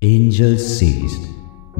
Angel says,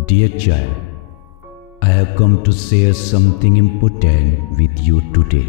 Dear child, I have come to share something important with you today.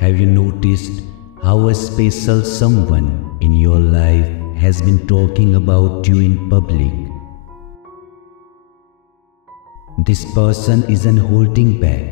Have you noticed how a special someone in your life has been talking about you in public? This person isn't holding back.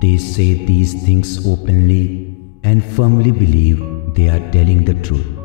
They say these things openly and firmly believe they are telling the truth.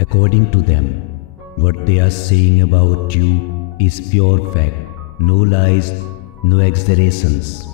According to them, what they are saying about you is pure fact, no lies, no exaggerations.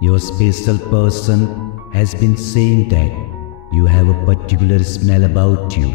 Your special person has been saying that you have a particular smell about you.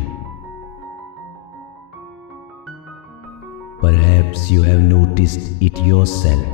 Perhaps you have noticed it yourself,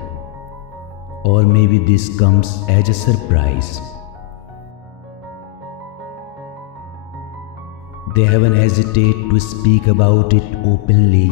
or maybe this comes as a surprise. They haven't hesitated to speak about it openly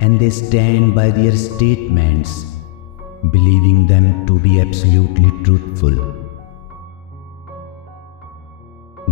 and they stand by their statements, believing them to be absolutely truthful.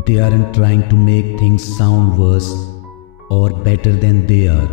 They aren't trying to make things sound worse or better than they are.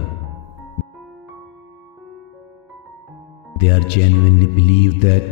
They are genuinely believe that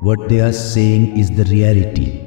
what they are saying is the reality.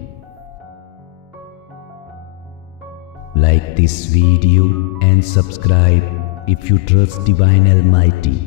Like this video and subscribe if you trust Divine Almighty.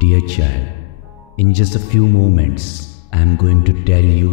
Dear child, in just a few moments, I am going to tell you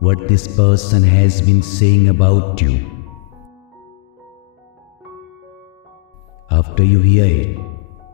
what this person has been saying about you. After you hear it,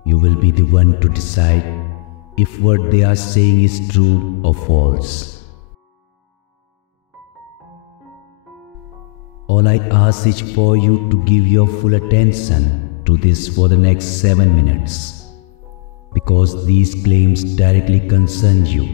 you will be the one to decide if what they are saying is true or false. All I ask is for you to give your full attention to this for the next seven minutes. Because these claims directly concern you.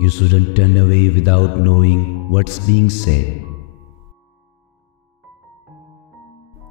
You shouldn't turn away without knowing what's being said.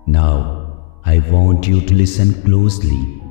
Now, I want you to listen closely.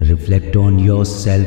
Reflect on yourself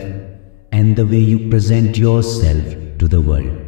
and the way you present yourself to the world.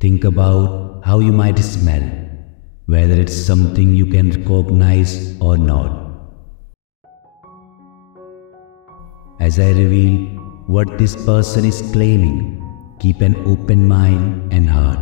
Think about how you might smell, whether it's something you can recognize or not. As I reveal what this person is claiming, keep an open mind and heart.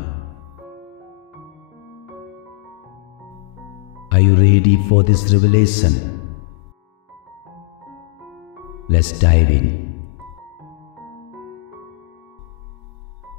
Are you ready for this revelation? Let's dive in.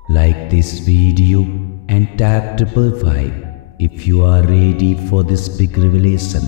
Like this video and tap triple five if you are ready for this big revelation.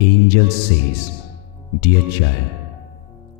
Angel says, Dear child,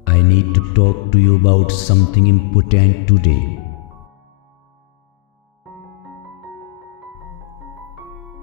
I need to talk to you about something important today.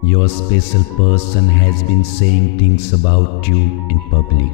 Your special person has been saying things about you in public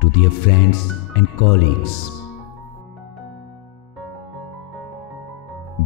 to their friends and colleagues.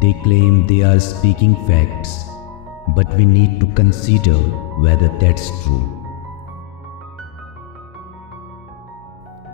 They claim they are speaking facts, but we need to consider whether that's true.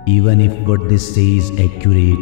Even if what they say is accurate,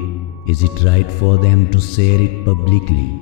is it right for them to share it publicly?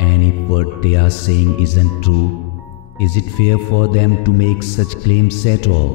And if what they are saying isn't true, is it fair for them to make such claims at all?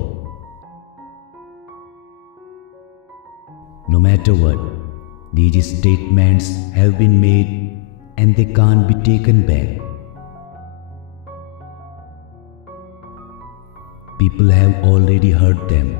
No matter what, these statements have been made and they can't be taken back. People have already heard them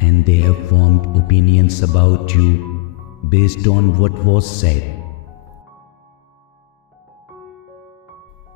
and they have formed opinions about you based on what was said.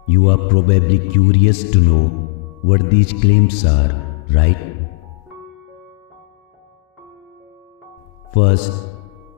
You are probably curious to know what these claims are, right? First,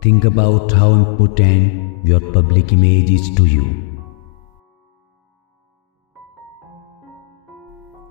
think about how important your public image is to you.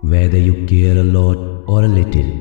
Whether you care a lot or a little,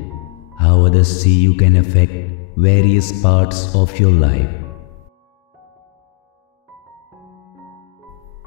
how others see you can affect various parts of your life.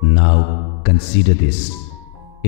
Now consider this.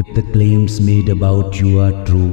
if the claims made about you are true,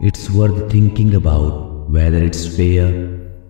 it's worth thinking about whether it's fair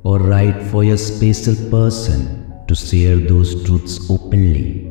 or right for a special person to share those truths openly.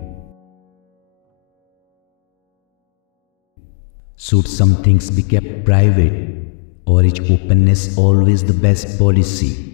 Should some things be kept private, or is openness always the best policy?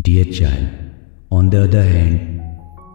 Dear child, on the other hand,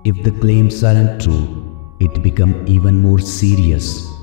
if the claims aren't true, it becomes even more serious.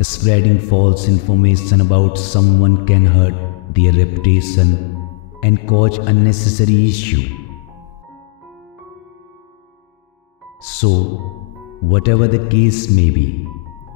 Spreading false information about someone can hurt their reputation and cause unnecessary issue. So, whatever the case may be,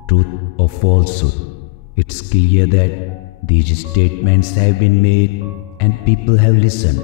truth or falsehood, it's clear that these statements have been made and people have listened.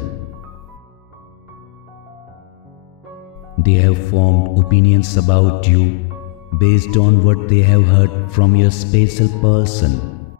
They have formed opinions about you based on what they have heard from your special person.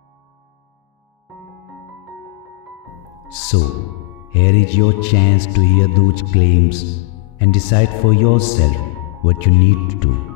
So, here is your chance to hear those claims and decide for yourself what you need to do.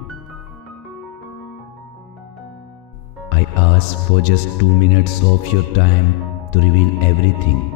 I ask for just two minutes of your time to reveal everything.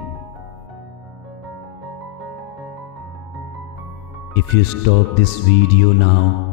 If you stop this video now,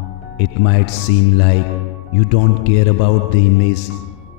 it might seem like you don't care about the image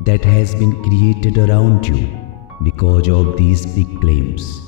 that has been created around you because of these big claims.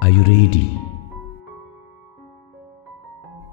Are you ready?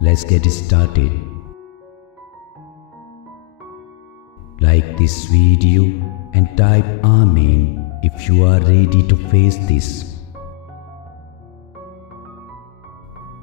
Let's get started. Like this video and type Amen if you are ready to face this.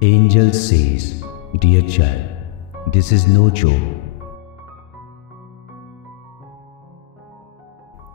Angel says, Dear child, this is no joke.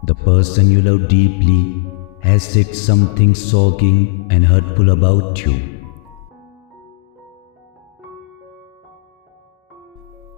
The person you love deeply has said something shocking and hurtful about you.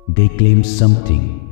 They claim something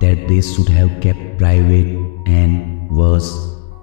that they should have kept private and, worse,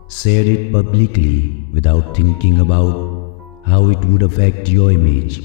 shared it publicly without thinking about how it would affect your image.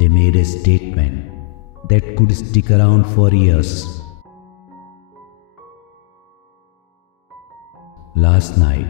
They made a statement that could stick around for years. Last night,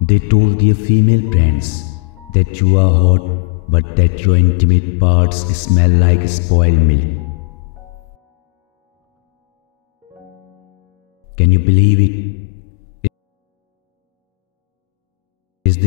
they told their female friends that you are hot but that your intimate parts smell like spoiled milk. Can you believe it?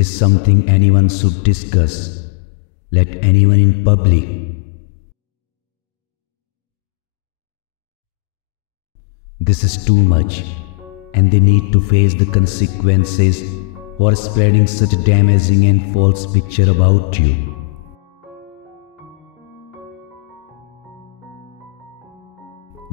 This something anyone should discuss? Let anyone in public? This is too much, and they need to face the consequences for spreading such a damaging and false picture about you.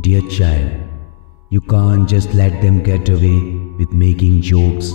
Dear child, you can't just let them get away with making jokes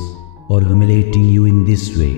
or humiliating you in this way.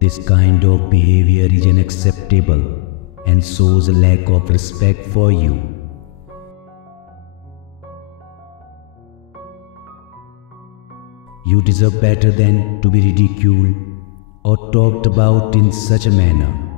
This kind of behavior is unacceptable and shows a lack of respect for you. You deserve better than to be ridiculed or talked about in such a manner.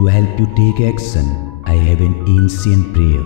To help you take action, I have an ancient prayer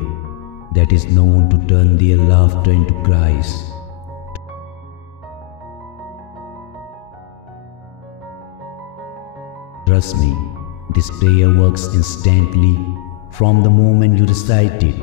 that is known to turn their laughter into cries. Trust me, this prayer works instantly from the moment you recite it.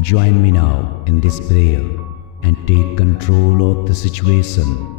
Join me now in this prayer and take control of the situation.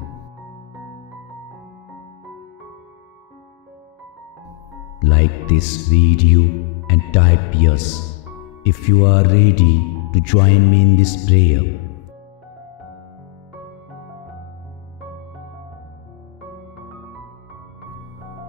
Like this video and type yes if you are ready to join me in this prayer.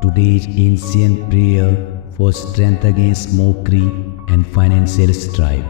Today's ancient prayer for strength against mockery and financial strife.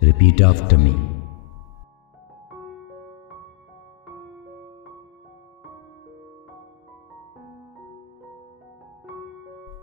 Repeat after me.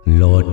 Lord,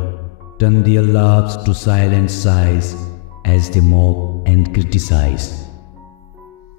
Turn their laughs to silent sighs as they mock and criticize.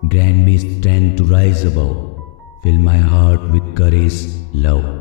Grant me strength to rise above. Fill my heart with courage, love.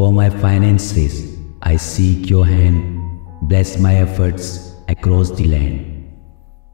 For my finances, I seek your hand. Bless my efforts across the land.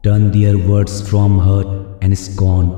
Turn their words from hurt and scorn.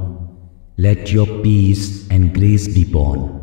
Let your peace and grace be born.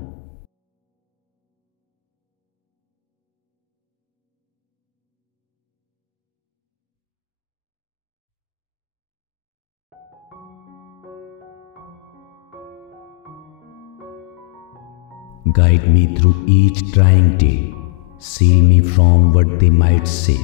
Guide me through each trying day. Seal me from what they might say.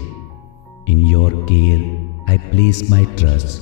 In your care, I place my trust.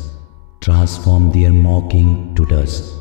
Transform their mocking to dust.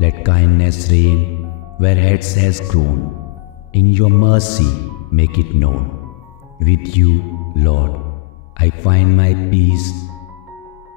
Let kindness reign where heads has grown. In your mercy, make it known. With you, Lord, I find my peace.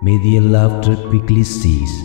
May their laughter quickly cease.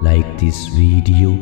Like this video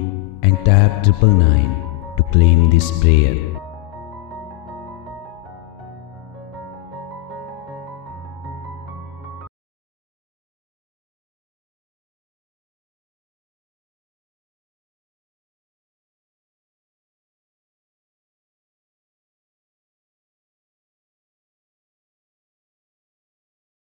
and tap triple nine to claim this prayer.